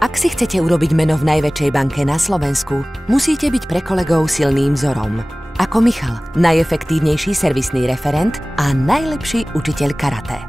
Ak si chcete urobiť meno v najväčšej banke na Slovensku, musíte byť pre kolegov silným vzorom. Ako Michal, najefektívnejší servisný referent a najlepší učiteľ karate.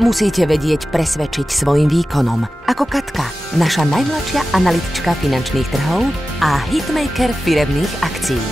Musíte vedieť presvedčiť svojim výkonom, ako Katka, naša najmladšia analytička finančných trhov a hitmaker firemných akcií.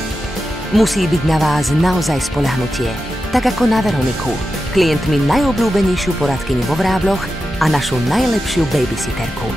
Musí byť na vás naozaj spolahnutie, tak ako na Veroniku, klientmi najobľúbenejšiu poradkyňu vo vrábloch a našu najlepšiu babysitterku.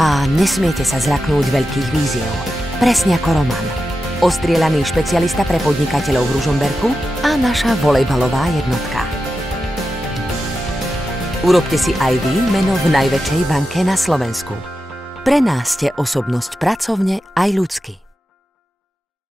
A nesmiete sa zraknúť veľkých víziev, presne ako Roman, ostrielaný špecialista pre podnikateľov v Ružomberku a naša volejbalová jednotka. Urobte si aj vy meno v najväčšej banke na Slovensku. Pre nás ste osobnosť pracovne aj ľudsky.